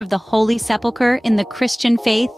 of the Holy Sepulchre in the Christian faith?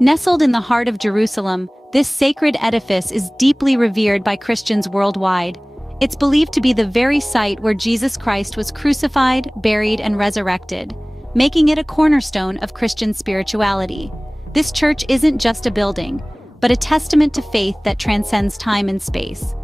Nestled in the heart of Jerusalem, this sacred edifice is deeply revered by Christians worldwide. It's believed to be the very site where Jesus Christ was crucified, buried, and resurrected, making it a cornerstone of Christian spirituality. This church isn't just a building, but a testament to faith that transcends time and space.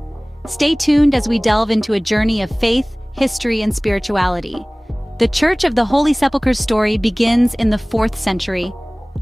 Stay tuned as we delve into a journey of faith, history, and spirituality. The Church of the Holy Sepulchre's story begins in the 4th century,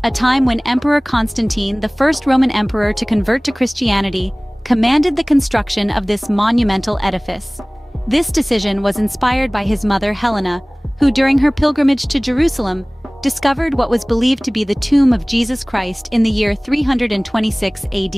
a time when Emperor Constantine, the first Roman emperor to convert to Christianity, commanded the construction of this monumental edifice. This decision was inspired by his mother Helena, who during her pilgrimage to Jerusalem discovered what was believed to be the tomb of Jesus Christ in the year 326 AD.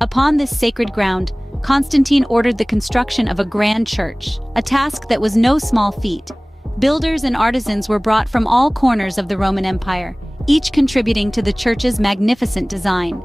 Upon this sacred ground, Constantine ordered the construction of a grand church, a task that was no small feat, Builders and artisans were brought from all corners of the Roman Empire, each contributing to the church's magnificent design.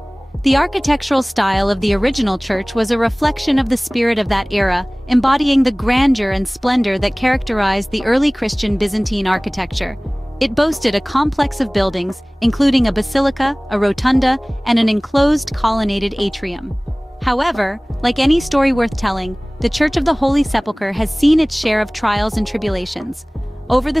The architectural style of the original church was a reflection of the spirit of that era, embodying the grandeur and splendor that characterized the early Christian Byzantine architecture. It boasted a complex of buildings, including a basilica, a rotunda, and an enclosed colonnaded atrium. However, like any story worth telling, the Church of the Holy Sepulchre has seen its share of trials and tribulations. Over the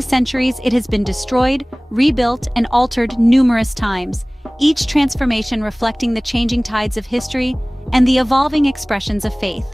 centuries, it has been destroyed, rebuilt, and altered numerous times, each transformation reflecting the changing tides of history and the evolving expressions of faith.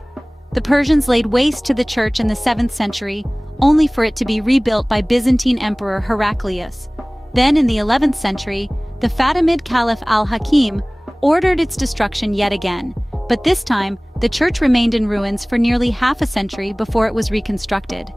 The Persians laid waste to the church in the 7th century, only for it to be rebuilt by Byzantine Emperor Heraclius. Then in the 11th century, the Fatimid Caliph al-Hakim ordered its destruction yet again, but this time, the church remained in ruins for nearly half a century before it was reconstructed.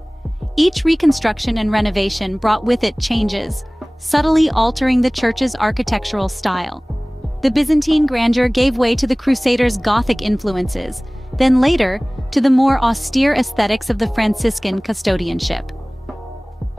Each reconstruction and renovation brought with it changes, subtly altering the church's architectural style. The Byzantine grandeur gave way to the Crusaders' Gothic influences, then later, to the more austere aesthetics of the Franciscan custodianship.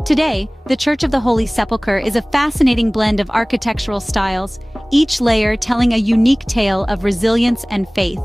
Today, the Church of the Holy Sepulchre is a fascinating blend of architectural styles, each layer telling a unique tale of resilience and faith.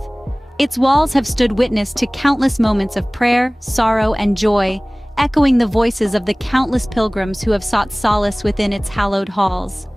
Its walls have stood witness to countless moments of prayer, sorrow, and joy, echoing the voices of the countless pilgrims who have sought solace within its hallowed halls.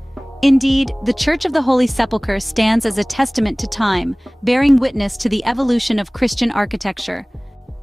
Indeed, the Church of the Holy Sepulchre stands as a testament to time, bearing witness to the evolution of Christian architecture.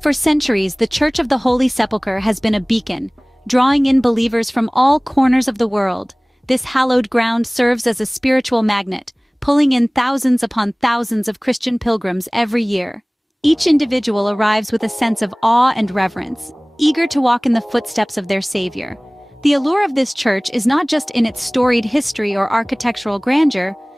For centuries, the Church of the Holy Sepulchre has been a beacon, drawing in believers from all corners of the world. This hallowed ground serves as a spiritual magnet, pulling in thousands upon thousands of Christian pilgrims every year. Each individual arrives with a sense of awe and reverence, eager to walk in the footsteps of their Savior. The allure of this church is not just in its storied history or architectural grandeur,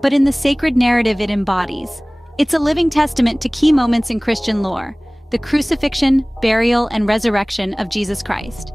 but in the sacred narrative it embodies. It's a living testament to key moments in Christian lore, the crucifixion, burial, and resurrection of Jesus Christ.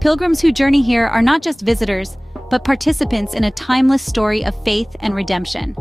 Pilgrims who journey here are not just visitors, but participants in a timeless story of faith and redemption.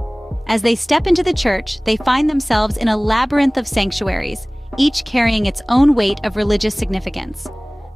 As they step into the church, they find themselves in a labyrinth of sanctuaries, each carrying its own weight of religious significance.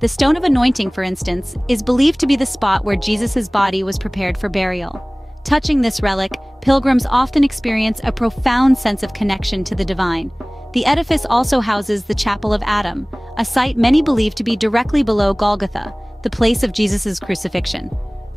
The Stone of Anointing, for instance, is believed to be the spot where Jesus' body was prepared for burial. Touching this relic, pilgrims often experience a profound sense of connection to the divine. The edifice also houses the Chapel of Adam, a site many believe to be directly below Golgotha, the place of Jesus' crucifixion.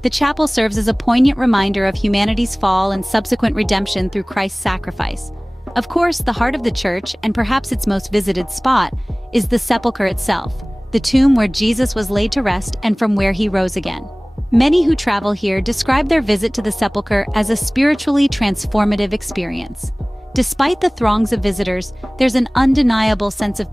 The chapel serves as a poignant reminder of humanity's fall and subsequent redemption through Christ's sacrifice. Of course, the heart of the church, and perhaps its most visited spot, is the sepulchre itself, the tomb where Jesus was laid to rest and from where he rose again. Many who travel here describe their visit to the sepulchre as a spiritually transformative experience. Despite the throngs of visitors, there's an undeniable sense of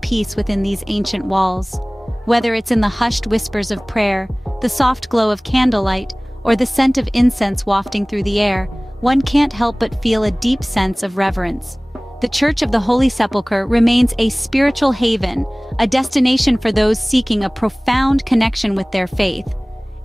peace within these ancient walls. Whether it's in the hushed whispers of prayer, the soft glow of candlelight, or the scent of incense wafting through the air, one can't help but feel a deep sense of reverence. The Church of the Holy Sepulchre remains a spiritual haven, a destination for those seeking a profound connection with their faith.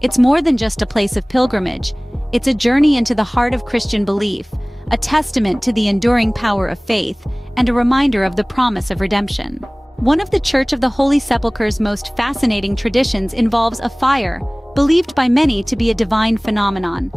It's more than just a place of pilgrimage, it's a journey into the heart of Christian belief, a testament to the enduring power of faith, and a reminder of the promise of redemption. One of the Church of the Holy Sepulchre's most fascinating traditions involves a fire, believed by many to be a divine phenomenon.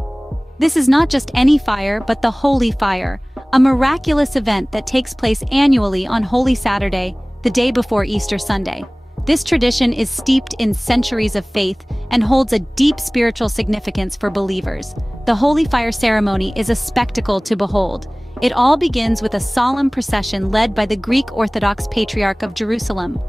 This is not just any fire, but the Holy Fire, a miraculous event that takes place annually on Holy Saturday, the day before Easter Sunday. This tradition is steeped in centuries of faith and holds a deep spiritual significance for believers. The Holy Fire ceremony is a spectacle to behold. It all begins with a solemn procession led by the Greek Orthodox Patriarch of Jerusalem.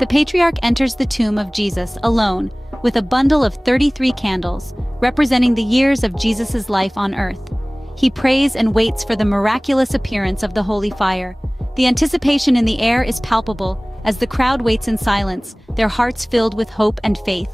The Patriarch enters the tomb of Jesus alone, with a bundle of 33 candles, representing the years of Jesus' life on earth. He prays and waits for the miraculous appearance of the Holy Fire. The anticipation in the air is palpable, as the crowd waits in silence, their hearts filled with hope and faith.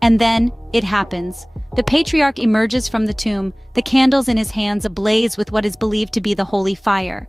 And then, it happens. The patriarch emerges from the tomb, the candles in his hands ablaze with what is believed to be the holy fire.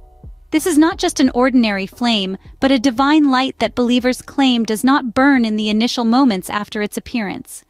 This is not just an ordinary flame, but a divine light that believers claim does not burn in the initial moments after its appearance.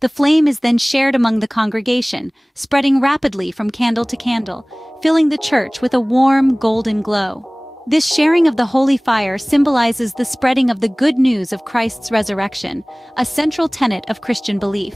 The flame is then shared among the congregation, spreading rapidly from candle to candle, filling the church with a warm, golden glow. This sharing of the holy fire symbolizes the spreading of the good news of Christ's resurrection, a central tenet of Christian belief.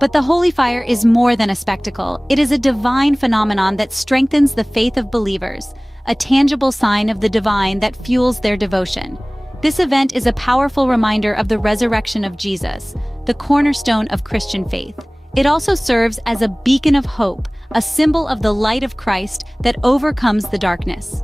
But the holy fire is more than a spectacle. It is a divine phenomenon that strengthens the faith of believers, a tangible sign of the divine that fuels their devotion. This event is a powerful reminder of the resurrection of Jesus, the cornerstone of Christian faith. It also serves as a beacon of hope, a symbol of the light of Christ that overcomes the darkness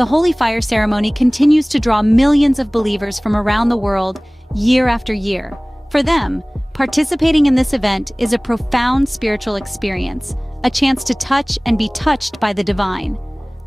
the Holy Fire ceremony continues to draw millions of believers from around the world year after year. For them, participating in this event is a profound spiritual experience, a chance to touch and be touched by the divine.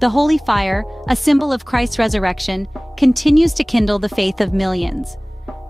The Holy Fire, a symbol of Christ's resurrection, continues to kindle the faith of millions.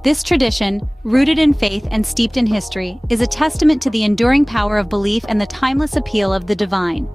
This tradition, rooted in faith and steeped in history, is a testament to the enduring power of belief and the timeless appeal of the divine.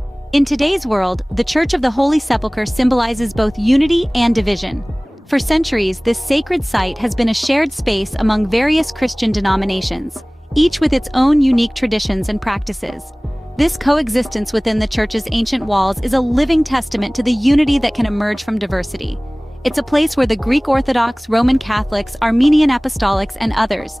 In today's world, the Church of the Holy Sepulchre symbolizes both unity and division. For centuries, this sacred site has been a shared space among various Christian denominations, each with its own unique traditions and practices. This coexistence within the Church's ancient walls is a living testament to the unity that can emerge from diversity. It's a place where the Greek Orthodox, Roman Catholics, Armenian Apostolics, and others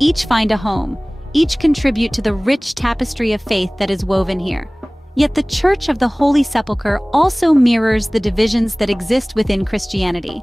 each find a home, each contribute to the rich tapestry of faith that is woven here. Yet the Church of the Holy Sepulchre also mirrors the divisions that exist within Christianity.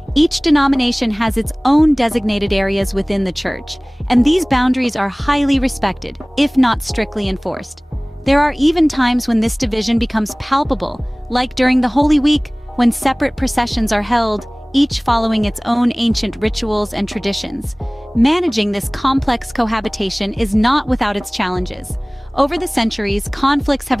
Each denomination has its own designated areas within the church, and these boundaries are highly respected, if not strictly enforced. There are even times when this division becomes palpable, like during the Holy Week, when separate processions are held, each following its own ancient rituals and traditions. Managing this complex cohabitation is not without its challenges. Over the centuries, conflicts have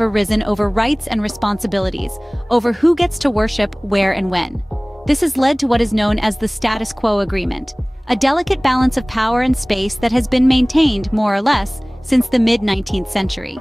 arisen over rights and responsibilities, over who gets to worship, where and when. This has led to what is known as the status quo agreement, a delicate balance of power and space that has been maintained, more or less, since the mid-19th century.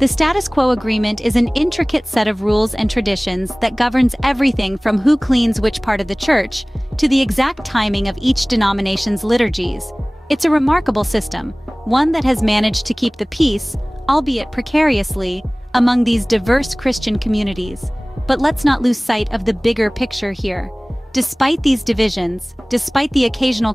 The status quo agreement is an intricate set of rules and traditions that governs everything from who cleans which part of the church to the exact timing of each denomination's liturgies. It's a remarkable system, one that has managed to keep the peace albeit precariously, among these diverse Christian communities. But let's not lose sight of the bigger picture here. Despite these divisions, despite the occasional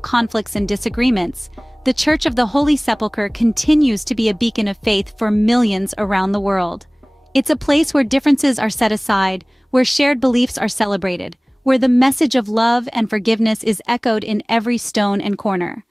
conflicts and disagreements, the Church of the Holy Sepulchre continues to be a beacon of faith for millions around the world. It's a place where differences are set aside, where shared beliefs are celebrated, where the message of love and forgiveness is echoed in every stone and corner.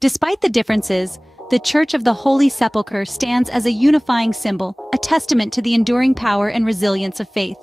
Despite the differences, the Church of the Holy Sepulchre stands as a unifying symbol, a testament to the enduring power and resilience of faith.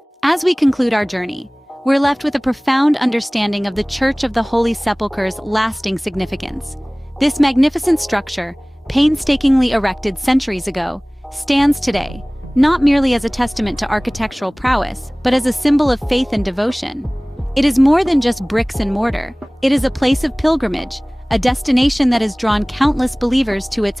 As we conclude our journey, we're left with a profound understanding of the Church of the Holy Sepulchre's lasting significance. This magnificent structure, painstakingly erected centuries ago, stands today, not merely as a testament to architectural prowess, but as a symbol of faith and devotion. It is more than just bricks and mortar. It is a place of pilgrimage, a destination that has drawn countless believers to its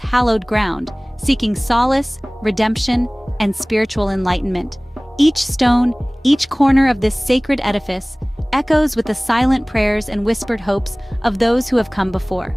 hallowed ground, seeking solace, redemption, and spiritual enlightenment. Each stone, each corner of this sacred edifice echoes with the silent prayers and whispered hopes of those who have come before.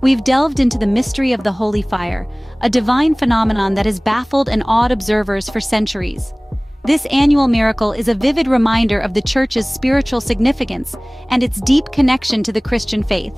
We've delved into the mystery of the holy fire, a divine phenomenon that has baffled and awed observers for centuries. This annual miracle is a vivid reminder of the Church's spiritual significance and its deep connection to the Christian faith.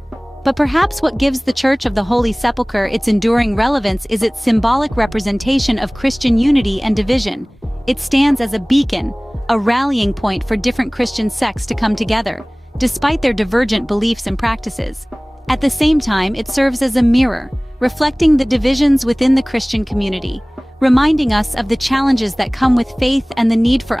But perhaps what gives the Church of the Holy Sepulchre its enduring relevance is its symbolic representation of Christian unity and division. It stands as a beacon, a rallying point for different Christian sects to come together, despite their divergent beliefs and practices. At the same time, it serves as a mirror, reflecting the divisions within the Christian community, reminding us of the challenges that come with faith and the need for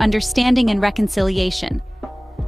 understanding and reconciliation.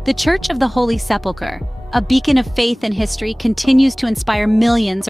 The Church of the Holy Sepulchre, a beacon of faith and history, continues to inspire millions